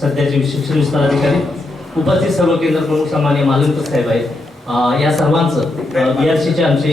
सध्याचे शिक्षण विस्तार अधिकारी. उपस्थित सर्व केंद्र प्रमुख सन्मान्य मालुमकर साहेब आहेत. या सर्वांचं बी आर सीचे आमचे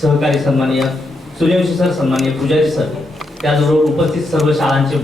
सहकारी सन्मान्य सूर्यवंशी सर सन्मान्य पुजारी सर त्याचबरोबर उपस्थित सर्व शाळांचे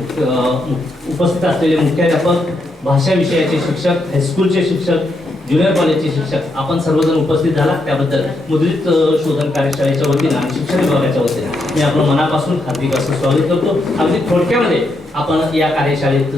उपस्थित असलेले मुख्याध्यापक भाषा विषयाचे शिक्षक हायस्कूलचे शिक्षक ज्युनियर कॉलेजचे शिक्षक आपण सर्वजण उपस्थित झाला त्याबद्दल मुद्रित शोधन कार्यशाळेच्या वतीनं आणि शिक्षण विभागाच्या वतीनं मी आपलं मनापासून हार्दिक असं स्वागत करतो. अगदी थोडक्यामध्ये आपण या कार्यशाळेत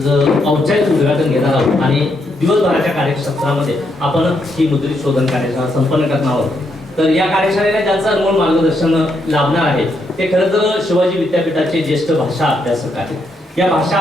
औपचारिक उद्घाटन घेणार आहोत आणि दिवसभराच्या कार्यक्षेत्रामध्ये आपण ही मुद्रित शोधन कार्यशाळा संपन्न करणार आहोत. तर या कार्यशाळेला ज्यांचं अनमोल मार्गदर्शन लाभणार आहे ते खरं तर शिवाजी विद्यापीठाचे ज्येष्ठ भाषा अभ्यासक आहेत. या भाषा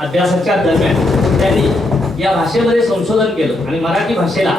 अभ्यासाच्या दरम्यान त्यांनी या भाषेमध्ये संशोधन केलं आणि मराठी भाषेला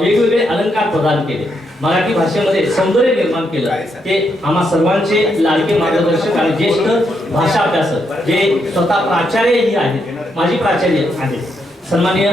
वेगवेगळे अलंकार प्रदान केले. मराठी भाषेमध्ये सौंदर्य निर्माण केलं. ते आम्हा सर्वांचे लाडके मार्गदर्शक आणि ज्येष्ठ भाषा अभ्यासक जे स्वतः प्राचार्यही आहेत माझी प्राचार्य आहेत. सन्माननीय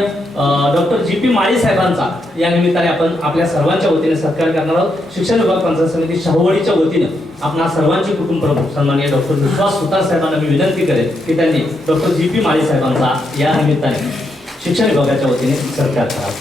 डॉक्टर जी पी माळी साहेबांचा या निमित्ताने आपण आपल्या सर्वांच्या वतीने सत्कार करणार आहोत. शिक्षण विभाग पंचायत समिती शाहूवाडीच्या वतीनं आपणा सर्वांचे कुटुंब प्रमुख सन्माननीय डॉक्टर विश्वास सुतार साहेबांना मी विनंती करेन की त्यांनी डॉक्टर जी पी माळी साहेबांचा या निमित्ताने शिक्षण विभागाच्या वतीने सत्कार करावा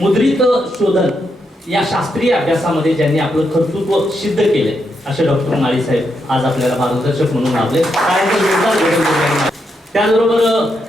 मुद्रित शोधन या शास्त्रीय अभ्यासामध्ये ज्यांनी आपलं कर्तृत्व सिद्ध केले असे डॉक्टर माळी साहेब आज आपल्याला मार्गदर्शक म्हणून लाभले. काय त्याचबरोबर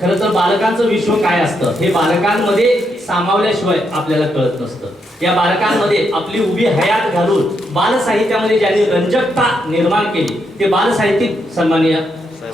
खरं तर बालकांचं विश्व काय असतं? हे बालकांमध्ये सामावल्याशिवाय आपल्याला कळत नसतं. या बालकांमध्ये आपली उभी हयात घालून बाल साहित्यामध्ये ज्यांनी रंजकता निर्माण केली ते बालसाहित्यिक सन्माननीय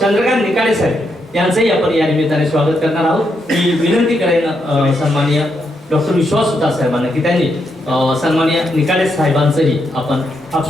चंद्रकांत निकाडे साहेब यांचंही आपण या निमित्ताने स्वागत करणार आहोत. मी विनंती करेन सन्माननीय डॉक्टर विश्वास सुद्धा साहेबांना की त्यांनी अं, सन्माननीय निकाडे साहेबांचंही आपण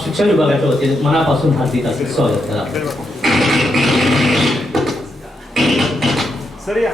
शिक्षण विभागाच्या वतीने मनापासून हार्दिक असेल स्वागत करा. सर या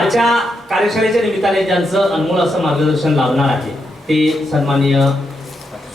आजच्या कार्यशाळेच्या निमित्ताने ज्यांचं अनमोल असं मार्गदर्शन लाभणार आहे ते सन्माननीय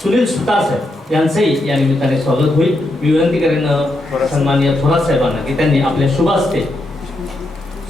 सुनील सुतार साहेब. यांचंही या निमित्ताने स्वागत होईल. मी विनंती करेन सन्माननीय थोरात साहेबांना की त्यांनी आपल्या शुभ असते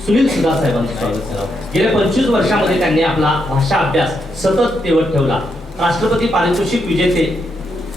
सुनील सुधार साहेबांचं स्वागत करावं. गेल्या पंचवीस वर्षामध्ये त्यांनी आपला भाषा अभ्यास सतत तेवत ठेवला. राष्ट्रपती पारितोषिक विजेते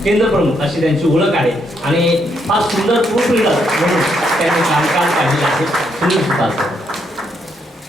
केंद्र प्रमुख अशी त्यांची ओळख आहे. आणि फार सुंदर प्रूफ रीडर म्हणून त्यांनी कामकाज पाहिलं आहे. सुनील सुधार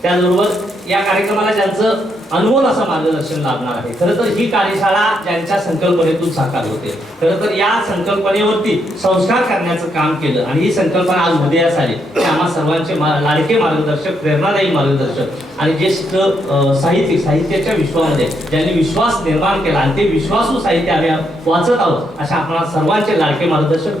त्याचबरोबर या कार्यक्रमाला ज्यांचं अनमोल असं मार्गदर्शन लाभणार आहे. खरं तर ही कार्यशाळा ज्यांच्या संकल्पनेतून साकार होते. खरं तर या संकल्पनेवरती संस्कार करण्याचं काम केलं आणि ही संकल्पना आज उदयास आली. ते आम्हा सर्वांचे लाडके मार्गदर्शक प्रेरणादायी मार्गदर्शक आणि ज्येष्ठ अं, साहित्यिक साहित्याच्या विश्वामध्ये ज्यांनी विश्वास निर्माण केला आणि ते विश्वासू साहित्य आम्ही वाचत आहोत अशा आपल्या सर्वांचे लाडके मार्गदर्शक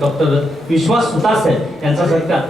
डॉक्टर विश्वास सुतार साहेब यांचा सत्कार.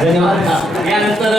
धन्यवाद. यानंतर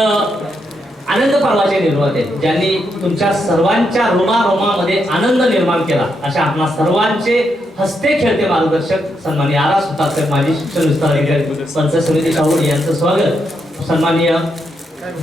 आनंद पर्वाचे निर्माते ज्यांनी तुमच्या सर्वांच्या रोमारोमामध्ये आनंद निर्माण केला. अशा आपल्या सर्वांचे हस्ते खेळते मार्गदर्शक सन्माननीय आरा सुतार माजी शिक्षण विस्तार अधिकारी पंचायत समिती शाहूर यांचं स्वागत. सन्माननीय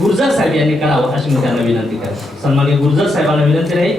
गुर्जर साहेब यांनी करावं अशी मी त्यांना विनंती करतो. सन्माननीय गुर्जर साहेबांना विनंती राहील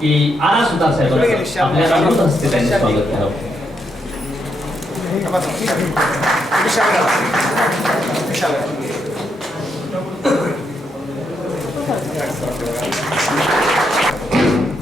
की आरा सुतार साहेबांना आपल्या हस्ते त्यांनी स्वागत करावं.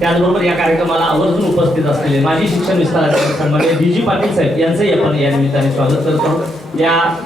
त्याचबरोबर या कार्यक्रमाला आवर्जून उपस्थित असलेले माजी शिक्षण विस्तार अधिकारी सन्माननीय डी जी पाटील साहेब यांचंही आपण या निमित्ताने स्वागत करतो. या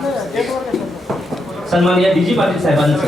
सन्मान डी जी पाटील साहेबांचं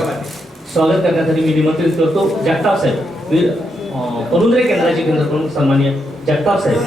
स्वागत करण्यासाठी मी निमंत्रित करतो. जगताप साहेब वीर अं, परुंद्रे केंद्राचे केंद्र प्रमुख सन्मान्य जगताप साहेब.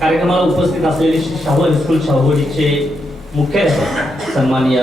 कार्यक्रमाला उपस्थित असलेले श्री शाहू हायस्कूल शाहूवाडीचे मुख्याध्यापक सन्माननीय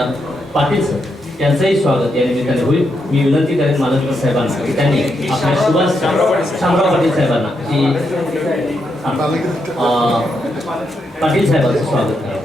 पाटील सर यांचंही स्वागत या निमित्ताने होईल. मी विनंती करेन मालककर साहेबांना की त्यांनी आपल्या सुभाष शामराव पाटील साहेबांना की पाटील साहेबांचं स्वागत करावं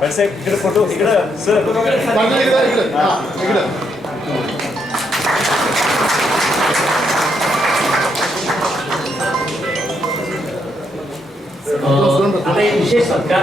आता एक विशेष सत्कार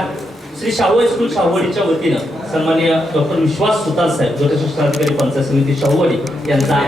श्री शाहू हायस्कूल शाहूवाडीच्या वतीनं सन्माननीय डॉक्टर विश्वास सुतार साहेब गटशिक्षणाधिकारी पंचायत समिती शाहूवाडी यांचा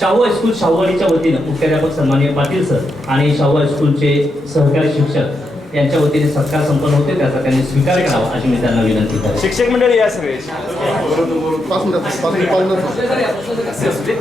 शाहू हायस्कूल शाहूवाडीच्या वतीनं मुख्याध्यापक सन्माननीय पाटील सर आणि शाहू हायस्कूलचे सहकारी शिक्षक यांच्या वतीने सत्कार संपन्न होते. त्याचा त्यांनी स्वीकार करावा अशी मी त्यांना विनंती करतो. शिक्षक मंडळी या सगळे पाच मिनिटं पाच मिनिट पाच मिनिटं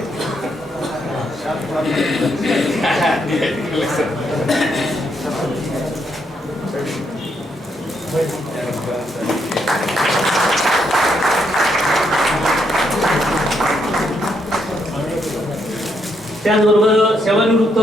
त्याचबरोबर सेवानिवृत्त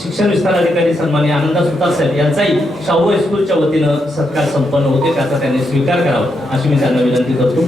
शिक्षण विस्तार अधिकारी सन्मान्य आनंदा सुतार साहेब यांचाही शाहू हायस्कूलच्या वतीनं सत्कार संपन्न होते. त्याचा त्यांनी स्वीकार करावा अशी मी त्यांना विनंती करतो.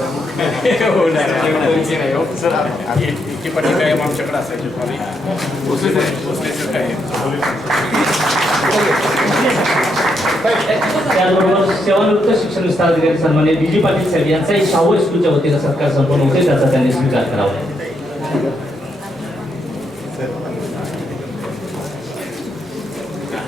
या सर सर इतकी कायम आमच्याकडे असायची भोसले सर काय त्याचबरोबर सेवानिवृत्त शिक्षण विस्तार अधिकारी सन्मान्य डी जी पाटील साहेब यांचाही शाहू हायस्कूलच्या वतीनं सत्कार संपन्न होते त्याचा त्यांनी स्वीकार करावा.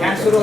Hand सुरू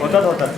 होतात? होतात.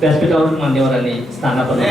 व्यासपीठावरून मान्यवरांनी स्थानापन्न.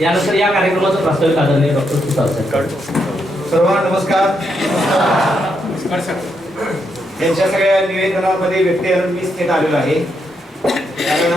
यानंतर या कार्यक्रमाचं प्रास्ताविक आदरणीय डॉक्टर सुतार सर्वांना नमस्कार यांच्या सगळ्या निवेदनामध्ये व्यक्ती आणून मी थेट आलेलो आहे कारण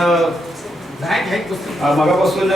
मगापासून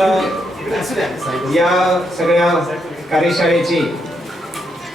या सगळ्या कार्यशाळेचे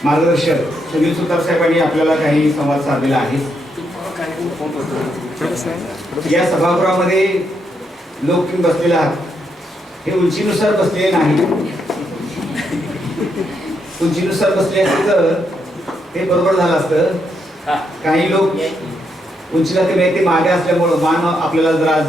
मार्गदर्शक सुनील सुतार साहेबांनी आपल्याला काही संवाद साधलेला आहे या सभागृहामध्ये लोक तुम्ही बसलेले आहात. हे उंचीनुसार बसलेले नाही. उंचीनुसार बसले असते तर ते बरोबर झालं असतं. काही लोक उंचीला ते माहिती मागे असल्यामुळं मान आपल्याला जरा आज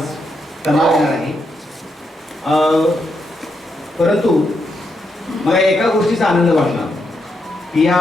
तणाव येणार आहे. परंतु मला एका गोष्टीचा आनंद वाटला. की या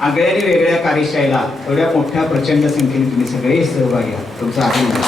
आगळ्याने वेगळ्या कार्यशाळेला एवढ्या मोठ्या प्रचंड संख्येने तुम्ही सगळे सहभागी आहात. तुमचा अभिनंदन.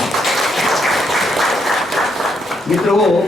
मित्र हो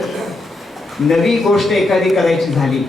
नवी गोष्ट एखादी करायची झाली.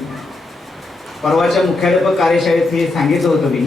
परवाच्या मुख्याध्यापक कार्यशाळेत हे सांगितलं होतं मी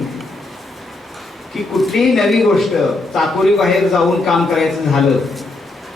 की कुठलीही नवी गोष्ट चाकोरी बाहेर जाऊन काम करायचं झालं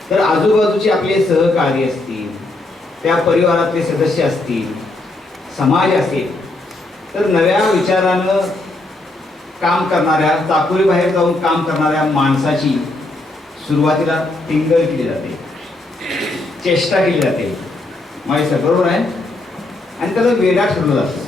तर आजूबाजूचे आपले सहकारी असतील त्या परिवारातले सदस्य असतील समाज असेल तर नव्या विचारानं काम करणाऱ्या चाकोरी बाहेर जाऊन काम करणाऱ्या माणसाची सुरुवातीला टिंगल केली जाते. चेष्टा केली जाते. माहिती बरोबर आहे आणि त्याला वेडा ठरलं जातं.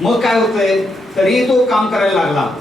मग काय होतंय? तरीही तो काम करायला लागला.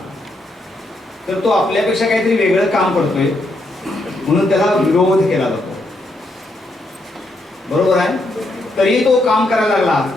तर तो आपल्यापेक्षा काहीतरी वेगळं काम करतोय. म्हणून त्याला विरोध केला जातो. बरोबर आहे? तरीही तो काम करायला लागला.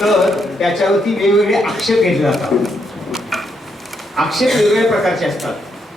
तर त्याच्यावरती वेगवेगळे आक्षेप घेतले जातात. आक्षेप वेगवेगळ्या प्रकारचे असतात.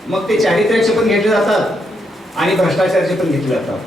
मग ते चारित्र्याचे पण घेतले जातात आणि भ्रष्टाचाराचे पण घेतले जातात.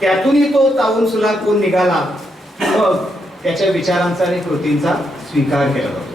त्यातूनही तो चावून सुलाक कोण निघाला मग त्याच्या विचारांचा आणि कृतींचा स्वीकार केला जातो.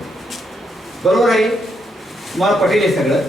बरोबर आहे? तुम्हाला पटेल हे सगळं.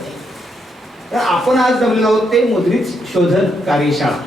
तर आपण आज जमलेलो आहोत ते मुद्रित शोधन कार्यशाळा.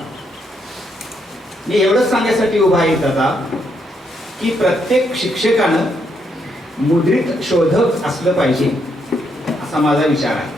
मी एवढंच सांगण्यासाठी उभा आहे दादा की प्रत्येक शिक्षकानं मुद्रित शोधक असलं पाहिजे. असा माझा विचार आहे.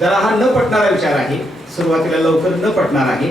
जरा हा न पटणारा विचार आहे. सुरुवातीला लवकर न पटणार आहे.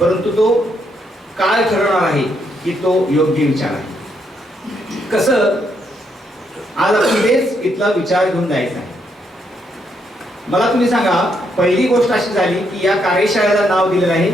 परंतु तो काळ ठरवणार आहे की तो योग्य विचार आहे. कसं आज आपण तेच इथला विचार घेऊन जायचा आहे. मला तुम्ही सांगा पहिली गोष्ट अशी झाली की या कार्यशाळेला नाव दिलेलं आहे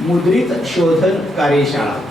मुद्रित शोधन कार्यशाळा.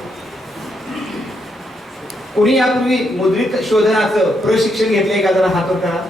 कोणी यापूर्वी मुद्रित शोधनाचं प्रशिक्षण घेतलंय का? जरा हातवर करा.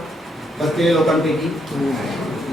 बसलेल्या लोकांपैकी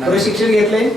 प्रशिक्षण घेतलंय?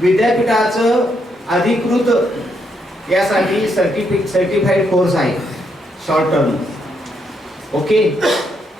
विद्यापीठाचं अधिकृत यासाठी सर्टिफिक सर्टिफाईड कोर्स आहे शॉर्ट टर्म ओके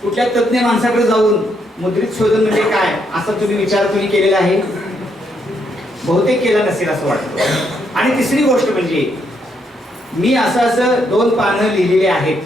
कुठल्या तज्ञ माणसाकडे जाऊन मुद्रित शोधन म्हणजे काय असा तुम्ही विचार तुम्ही केलेला आहे? बहुतेक केला नसेल असं वाटतं. आणि तिसरी गोष्ट म्हणजे मी असं असं दोन पानं लिहिलेली आहेत.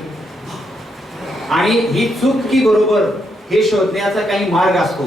आणि ही चूक की बरोबर हे शोधण्याचा काही मार्ग असतो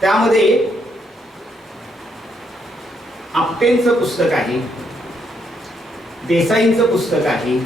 त्यामध्ये आपटेंचं पुस्तक आहे देसाईंचं पुस्तक आहे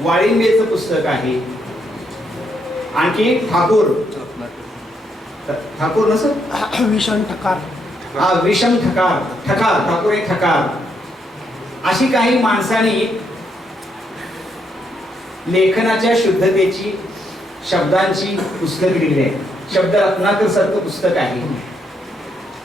वाळिंबेचं पुस्तक आहे आणखी ठाकूर. ठाकूर नसं विषण ठकार. हा विषम ठकार. ठकार ठाकूर एक ठकार. अशी काही माणसांनी लेखनाच्या शुद्धतेची शब्दांची पुस्तक लिहिली आहे शब्द रत्नाकर सारखं पुस्तक आहे.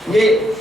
म्हणजे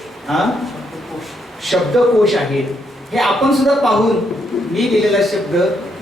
शब्दकोश आहेत हे आपण सुद्धा पाहून मी लिहिलेला शब्द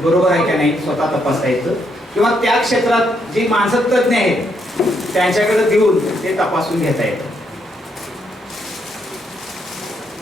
बरोबर आहे का नाही स्वतः तपासता येतं किंवा त्या क्षेत्रात जे माणसं तज्ज्ञ आहेत त्यांच्याकडे देऊन ते तपासून घेता येतं.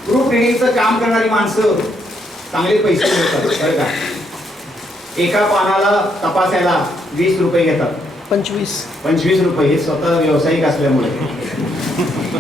ग्रुप रिडिंगचं काम करणारी माणसं चांगले पैसे मिळतात बरं का? एका पानाला तपासायला वीस रुपये घेतात. पंचवीस. पंचवीस रुपये स्वतः व्यावसायिक असल्यामुळे.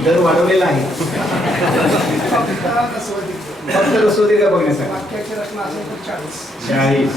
दर वाढवलेला आहे. फक्त रसोदी का बघण्यासाठी? चाळीस.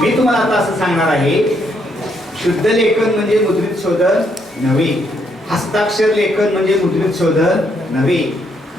मी तुम्हाला आता असं सांगणार आहे शुद्ध लेखन म्हणजे मुद्रित शोधन नव्हे. हस्ताक्षर लेखन म्हणजे मुद्रित शोधन नव्हे.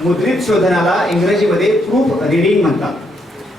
मुद्रित शोधनाला इंग्रजीमध्ये प्रूफ रिडिंग म्हणतात.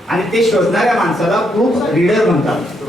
आणि ते शोधणाऱ्या माणसाला प्रूफ रीडर म्हणतात.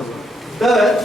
तर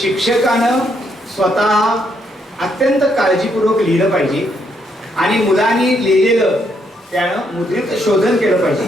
शिक्षकानं स्वतः अत्यंत काळजीपूर्वक लिहिलं पाहिजे आणि मुलांनी लिहिलेलं त्यानं मुद्रित शोधन केलं पाहिजे.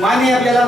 मान्य आपल्याला?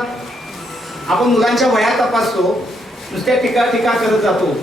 आपण मुलांच्या वया तपासतो नुसत्या टीका टीका करत जातो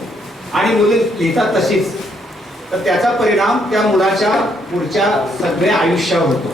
आणि मुले लिहितात तशीच. तर त्याचा परिणाम त्या मुलाच्या पुढच्या सगळ्या आयुष्यावर होतो.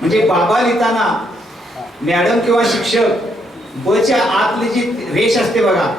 म्हणजे बाबा लिहिताना मॅडम किंवा शिक्षक बच्या आतली जी रेष असते बघा.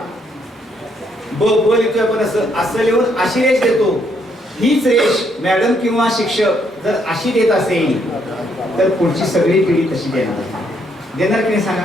ब ब लिहितोय आपण असं असं लिहून अशी रेष देतो. हीच रेष मॅडम किंवा शिक्षक जर अशी देत असेल तर पुढची सगळी पिढी तशी देणार. देणार की नाही सांगा?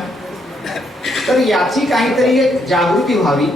तर याची काहीतरी एक जागृती व्हावी.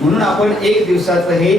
म्हणून आपण एक दिवसाचं हे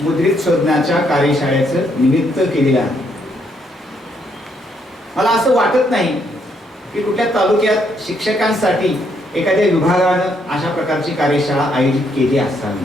मुद्रित शोधण्याच्या कार्यशाळेचं निमित्त केलेलं आहे. मला असं वाटत नाही की कुठल्या तालुक्यात शिक्षकांसाठी एखाद्या विभागानं अशा प्रकारची कार्यशाळा आयोजित केली असावी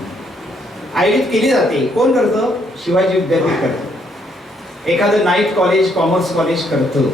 आयोजित केली जाते. कोण करतं? शिवाजी विद्यापीठ करतं. एखादं नाईट कॉलेज कॉमर्स कॉलेज करतं.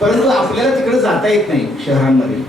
परंतु आपल्याला तिकडे जाता येत नाही शहरांमध्ये.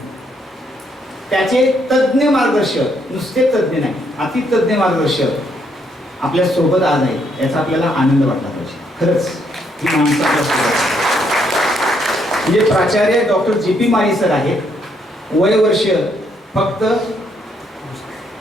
त्याचे तज्ज्ञ मार्गदर्शक नुसते तज्ज्ञ नाही अतितज्ञ मार्गदर्शक आपल्यासोबत आज आहे याचा आपल्याला आनंद वाटला पाहिजे. खरंच ही माणसं आपल्यासोबत म्हणजे प्राचार्य doctor G P Mali sir आहेत. वय वर्ष फक्त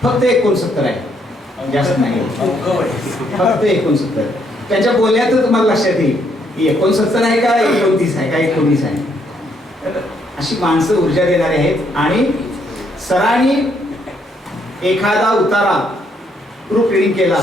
फक्त एकोणसत्तर आहे. जास्त नाही. फक्त एकोणसत्तर. त्यांच्या बोलण्यातच तुम्हाला लक्षात येईल की एकोणसत्तर आहे का एकोणतीस आहे का एकोणीस आहे? तर अशी माणसं ऊर्जा देणारी आहेत. आणि सरांनी एखादा उतारा प्रूफ रिडिंग केला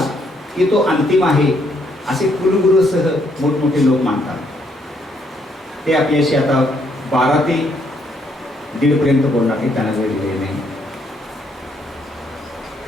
की तो अंतिम आहे असे कुलगुरूसह मोठमोठे लोक मानतात. ते आपल्याशी आता बारा ते दीडपर्यंत बोलणार आहे त्यांना वेळ दिलेली नाही.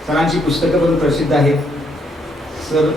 सरांची पुस्तकं पण प्रसिद्ध आहेत. सर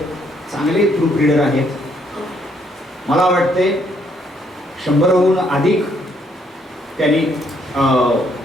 चांगले प्रूफ रिडर आहेत. मला वाटते शंभरहून अधिक त्यांनी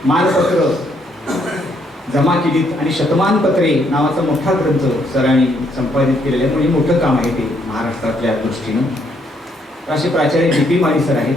मानपत्र जमा केलीत आणि शतमानपत्रे नावाचा मोठा ग्रंथ सरांनी संपादित केलेला आहे. म्हणजे मोठं काम आहे ते महाराष्ट्रातल्या दृष्टीनं. असे प्राचार्य डी पी माळी सर आहेत.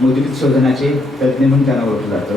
मुद्रित शोधनाचे तज्ज्ञ म्हणून त्यांना ओळखलं जातं.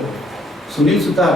सुनील सुतार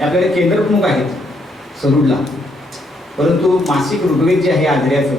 हे केंद्रप्रमुख आहेत सरुडला. परंतु मासिक ऋग्वेद जे आहे आजऱ्याचं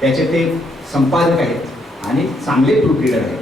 त्याचे ते संपादक आहेत आणि चांगले प्रूफ आहेत.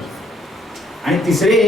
आणि तिसरे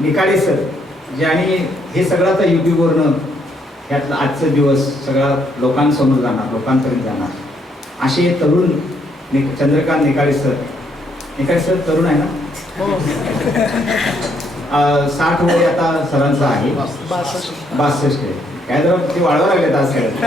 निकाडे सर जे आणि हे सगळं आता युट्यूबवरनं यातलं आजचं दिवस सगळा लोकांसमोर जाणार लोकांपर्यंत जाणार. असे तरुण नि चंद्रकांत निकाळे सर निकाळे सर तरुण आहे ना? अं, साठ वय आता सरांचं आहे. बासष्ट. काय जरा ते वाढवा लागलेत आज सगळं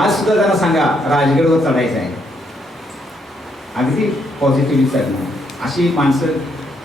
आज सुद्धा त्यांना सांगा राजगडवर चढायचं आहे. अगदी पॉझिटिव्हली चढणं अशी माणसं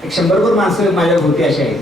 एक शंभरभर माणसं माझ्या भोवती अशी आहेत.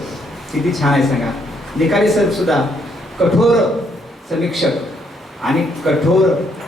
किती छान आहे सांगा. निकाली सर सुद्धा कठोर समीक्षक आणि कठोर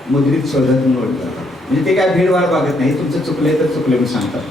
मुद्रित शोधक ओळखलं जातात. म्हणजे ते काय भीडवाड बघत नाही. तुमचं चुकलंय तर चुकले म्हणून सांगतात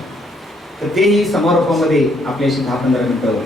तर तेही समारोपामध्ये आपल्याशी दहा पंधरा मिनिटं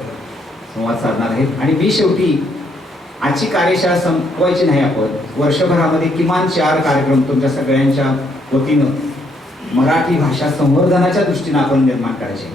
संवाद साधणार आहेत. आणि मी शेवटी आजची कार्यशाळा संपवायची नाही आपण. वर्षभरामध्ये किमान चार कार्यक्रम तुमच्या सगळ्यांच्या वतीनं मराठी भाषा संवर्धनाच्या दृष्टीनं आपण निर्माण करायचे.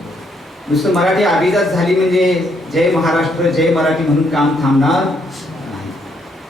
नुसतं मराठी अभिजात झाली म्हणजे जय महाराष्ट्र जय मराठी म्हणून काम थांबणार नाही.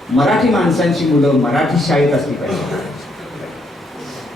मराठी माणसांची मुलं मराठी शाळेत असली पाहिजे.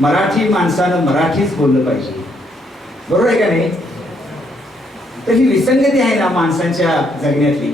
मराठी माणसानं मराठीच बोललं पाहिजे. बरोबर आहे का नाही? तर ही विसंगती आहे ना माणसांच्या जगण्यातली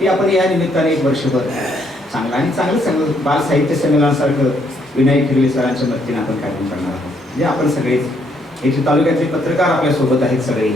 ती आपण या निमित्ताने एक वर्षभर चांगलं आणि चांगलं चांगलं बाल साहित्य संमेलनासारखं विनायक हिरवे सरांच्या मदतीने आपण कार्यक्रम करणार आहोत. म्हणजे आपण सगळेच. इथे तालुक्यातले पत्रकार आपल्यासोबत आहेत सगळे.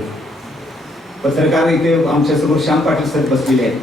पत्रकार इथे आमच्यासमोर श्याम पाटील सर बसलेले आहेत.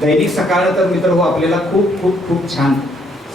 दैनिक सकाळ तर मित्र हो आपल्याला खूप खूप खूप छान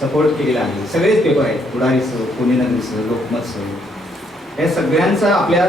सपोर्ट केलेला आहे. सगळेच पेपर आहेत. पुढारीसह पुणे नगरीसह लोकमतसह. या सगळ्यांचा आपल्या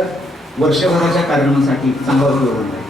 वर्षभराच्या कारणासाठी चांगला उपयोग होणार आहे.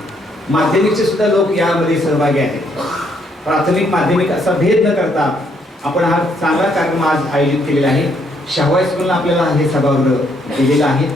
माध्यमिकचे सुद्धा लोक यामध्ये सहभागी आहेत. प्राथमिक माध्यमिक असा भेद न करता आपण हा चांगला कार्यक्रम आज आयोजित केलेला आहे. शाहू स्कूलला आपल्याला हे सभागृह दिलेलं आहे.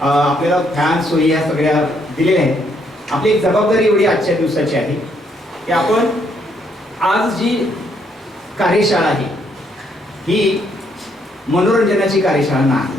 आपल्याला फॅन सोयी ह्या सगळ्या दिलेल्या आहेत. आपली एक जबाबदारी एवढी आजच्या दिवसाची आहे की आपण आज जी कार्यशाळा आहे ही मनोरंजनाची कार्यशाळा नाही.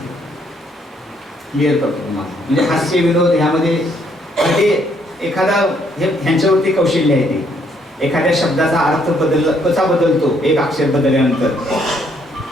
क्लिअर करतो तुम्हाला. म्हणजे हास्य विनोद ह्यामध्ये ते एखादा हे ह्यांच्यावरती कौशल्य आहे ते. एखाद्या शब्दाचा अर्थ बदल कसा बदलतो एक अक्षर बदलल्यानंतर.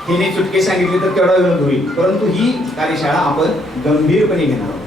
हिने चुटके सांगितले तर तेवढा विनोद होईल. परंतु ही कार्यशाळा आपण गंभीरपणे घेणार आहोत.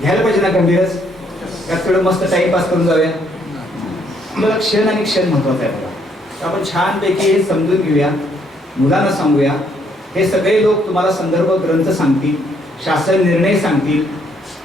घ्यायला पाहिजे ना गंभीरच? त्यात थोडं मस्त टाईमपास करून जाऊया. मला क्षण आणि क्षण महत्त्वाचा आहे आपण छानपैकी हे समजून घेऊया मुलांना सांगूया. हे सगळे लोक तुम्हाला संदर्भ ग्रंथ सांगतील शासन निर्णय सांगतील.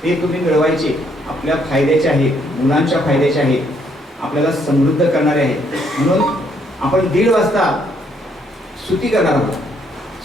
ते तुम्ही मिळवायचे आपल्या फायद्याचे आहेत मुलांच्या फायद्याचे आहेत आपल्याला समृद्ध करणारे आहेत. म्हणून आपण दीड वाजता सुती करणार आहोत.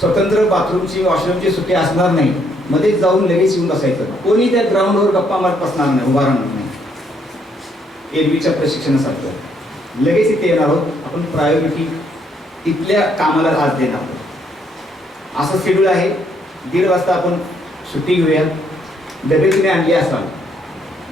स्वतंत्र बाथरूमची वॉशरूमची सुट्टी असणार नाही. मध्येच जाऊन लगेच येऊन बसायचं. कोणी त्या ग्राउंडवर गप्पा मारत बसणार नाही उभा राहणार नाही. एरवीच्या प्रशिक्षणासारखं. लगेच इथे येणार आहोत. आपण प्रायोरिटी इथल्या कामाला आज देणार आहोत. असं शेड्यूल आहे. दीड वाजता आपण सुट्टी घेऊया. डबे तुम्ही आणले असाल.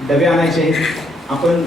डबे आणायचे आहेत. आपण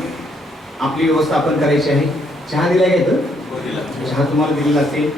आपली व्यवस्थापन करायची आहे. चहा दिला का चहा तुम्हाला दिलेला असेल.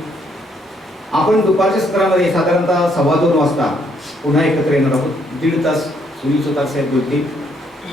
आपण दुपारच्या सत्रामध्ये साधारणतः सव्वा दोन वाजता पुन्हा एकत्र येणार आहोत. दीड तास सुनील सुतार साहेब बोलतील.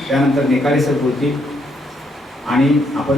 त्यानंतर नेकाळे सर बोलतील. आणि आपण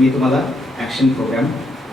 मी तुम्हाला ॲक्शन प्रोग्राम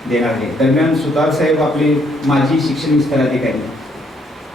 देणार आहे. दरम्यान सुतार साहेब आपले माजी शिक्षण विस्तार अधिकारी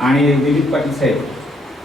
आणि दिलीप पाटील साहेब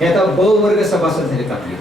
हे आता ब वर्ग सभासद झालेत आपले.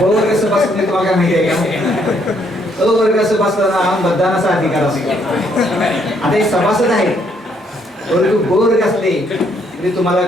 ब वर्ग सभासद म्हणजे तुम्हाला काय माहिती आहे का? अ वर्ग सभासदांना मतदानाचा अधिकार असतो. आता हे सभासद आहेत परंतु ब वर्ग असले तरी तुम्हाला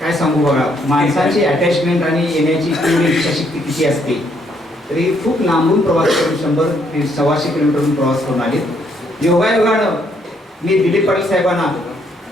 काय सांगू बघा? माणसाची अटॅचमेंट आणि येण्याची तीव्र इच्छाशक्ती किती असते? तरी खूप लांबून प्रवास करून शंभर ते सव्वाशे किलोमीटरहून प्रवास करून आले. योगायोगानं मी दिलीप पाटील साहेबांना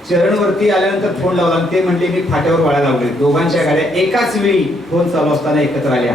चरणवरती आल्यानंतर फोन लावला ते म्हणले मी फाट्यावर वाळा लावले. दोघांच्या गाड्या एकाच वेळी फोन चालू असताना एकत्र आल्या.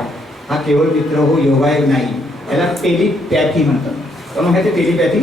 हा केवळ मित्र हो योगायोग नाही. याला टेलिपॅथी म्हणतात. तर माहिती टेलिपॅथी?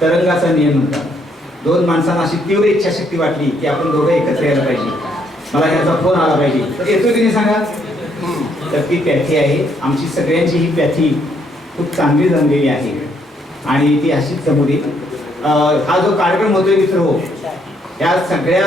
तरंगाचा नियम म्हणतात. दोन माणसांना अशी तीव्र इच्छाशक्ती वाटली की आपण दोघं एकत्र यायला पाहिजे. मला ह्याचा फोन आला पाहिजे. तर येतो की नाही सांगा? तर ती पॅथी आहे. आमची सगळ्यांची ही पॅथी खूप चांगली जमलेली आहे. आणि ती अशीच जमू हा जो कार्यक्रम होतोय मित्र हो या सगळ्या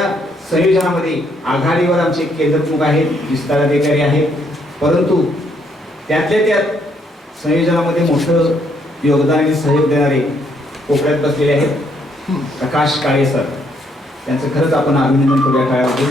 संयोजनामध्ये आघाडीवर आमचे केंद्रप्रमुख आहेत विस्तार अधिकारी आहेत. परंतु त्यातल्या त्यात संयोजनामध्ये मोठं योगदान आणि सहयोग देणारे कोपऱ्यात बसलेले आहेत प्रकाश काळे सर. त्यांचं खरंच आपण अभिनंदन करूया काळामध्ये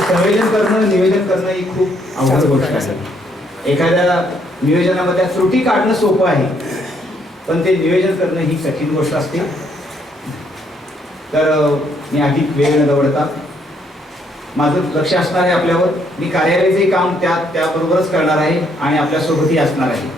संयोजन करणं नियोजन करणं ही खूप अवघड गोष्ट आहे. एखाद्या नियोजनामध्ये त्रुटी काढणं सोपं आहे पण ते नियोजन करणं ही कठीण गोष्ट असते. तर मी अधिक वेळ न दवडता माझं लक्ष असणार आहे आपल्यावर. मी कार्यालयाचे काम त्या त्याबरोबरच करणार आहे आणि आपल्यासोबतही असणार आहे.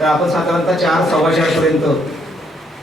तर आपण साधारणतः चार सव्वा चारपर्यंत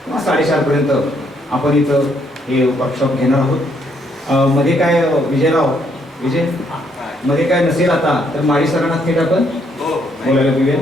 किंवा साडेचारपर्यंत आपण इथं हे वर्कशॉप घेणार आहोत. मध्ये काय विजयराव विजय? मध्ये काय नसेल आता तर माळी सरांना थेट आपण बोलायला घेऊया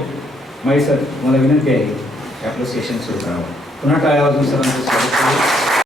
माळी सर मला विनंती आहे की आपलं सेशन सुरू करावं. पुन्हा टाळ्या वाजून सरांचं स्वागत